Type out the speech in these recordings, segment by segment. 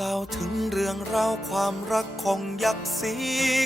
กล่าวถึงเรื่องราวความรักของยักษ์สี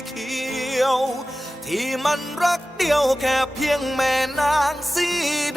เขียว ที่มันรักเดียวแค่เพียงแม่นางสี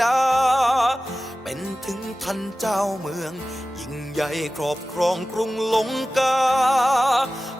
ดา เป็นถึงท่านเจ้าเมือง ยิ่งใหญ่ครอบครองกรุงลงกา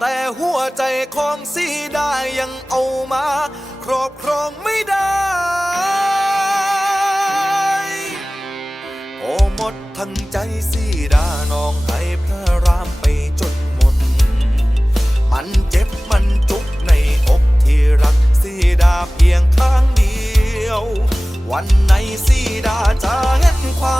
แต่หัวใจของสีดายังเอามา ครอบครองไม่ได้โอหมดทั้งใจสีดาน้องให้พระราม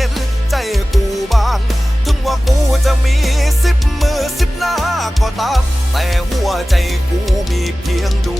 ห็นใจกูบ้าง ถึงว่ากูจะมีสิบมือสิบหน้าก็ตาม แต่หัวใจกูมีเพียงดวง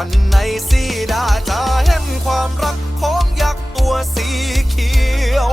วันไหนสีดาจะเห็นความรักของยักษ์ตัวสีเขียว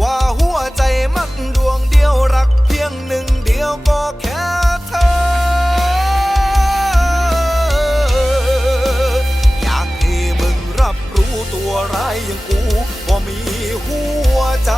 ว่าหัวใจมันดวงเดียวรักเพียงหนึ่งเดียวก็แค่เธอ อยากให้มึงรับรู้ตัวร้ายอย่างกูว่ามีหัวใจ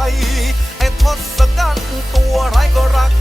ไอ้ทศกัณฐ์ตัวร้ายก็รัก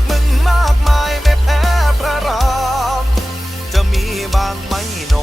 บางไหมโน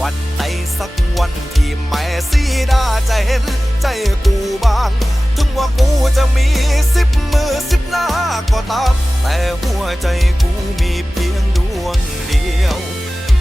วันไหนสักวันที่แม่สีดาจะเห็นใจกูบ้าง ถึงว่ากูจะมีสิบมือสิบหน้าก็ตาม แต่หัวใจกูมีเพียงดวงเดียว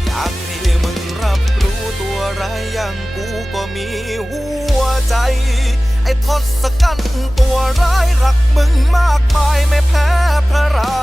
อยากให้มึงรับรู้ตัวร้ายอย่างกูก็มีหัวใจ ไอ้ทศกัณฐ์ตัวร้ายรักมึงมากมายไม่แพ้พระรา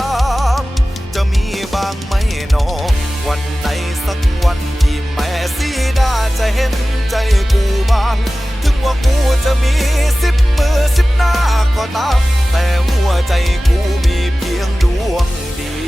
มีสิบมือสิบหน้าก็ตามแต่หัวใจกูมีเพียงดวงเดี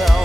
ยว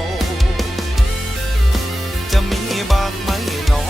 จะมีบางไหมหนอ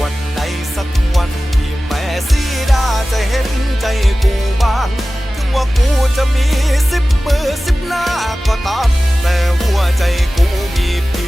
วันไหนสักวันที่แม่สีดาจะเห็นใจกูบ้าง ถึงว่ากูจะมีสิบมือสิบหน้าก็ตามแต่หัวใจกูมีเพียง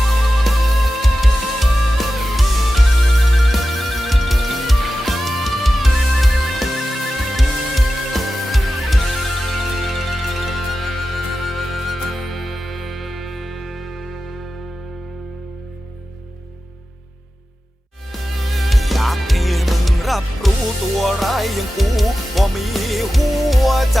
อย่างกูว่มีหัวใจ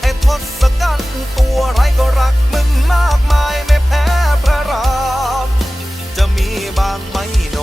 ไอ้ทศกัณฐ์ตัวไรก็รักมึงมากมายไม่แพ้พระราม จะมีบางไหมโน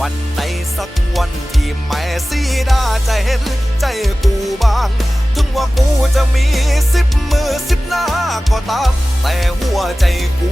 วันไหนสักวันที่แม่สีดาจะเห็นใจกูบ้าง ถึงว่ากูจะมีสิบมือสิบหน้าก็ตาม แต่หัวใจกู